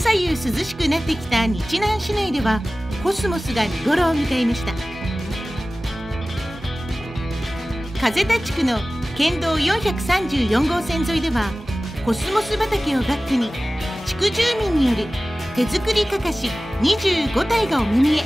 左右涼しくなってきた日南市内ではコスモスが見頃を迎えました。風田地区の県道434号線沿いではコスモス畑をバックに地区住民による手作りかかし25体がお目見え。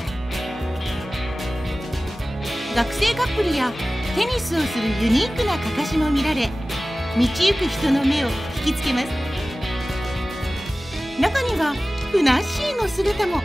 学生カップルやテニスをするユニークなかかしも見られ道行く人の目を引きつけます。中にはふなっしーの姿も。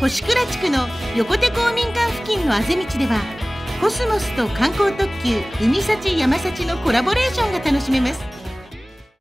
星倉地区の横手公民館付近のあぜ道ではコスモスと観光特急海幸山幸のコラボレーションが楽しめます。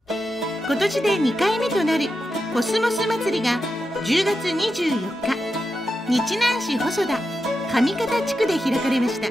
今年で2回目となるコスモス祭りが10月24日日南市細田上方地区で開かれました。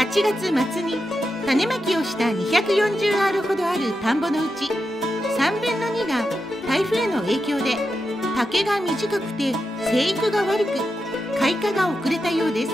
8月末に種まきをした240アールほどある田んぼのうち3分の2が台風の影響で竹が短くて生育が悪く開花が遅れたようです。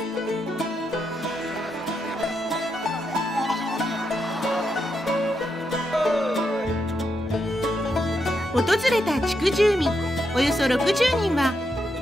訪れた地区住民およそ60人は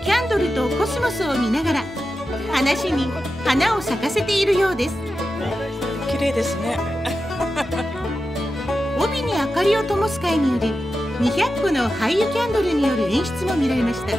キャンドルとコスモスを見ながら話に花を咲かせているようです。麗ですね。帯に明かりを灯す会による200個の廃油キャンドルによる演出も見られました。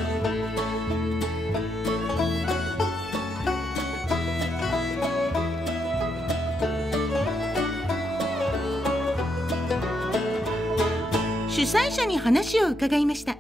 主催者に話を伺いました。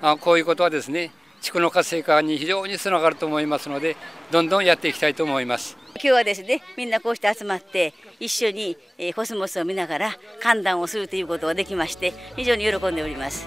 あこういうことはですね地区の活性化に非常につながると思いますのでどんどんやっていきたいと思います。今日はですねみんなこうして集まって一緒に、えー、コスモスを見ながら寒暖をするということができまして非常に喜んでおります。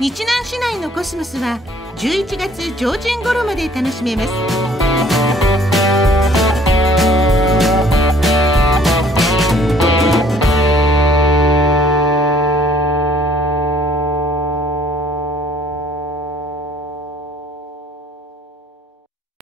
日南市内のコスモスは11月上旬頃まで楽しめます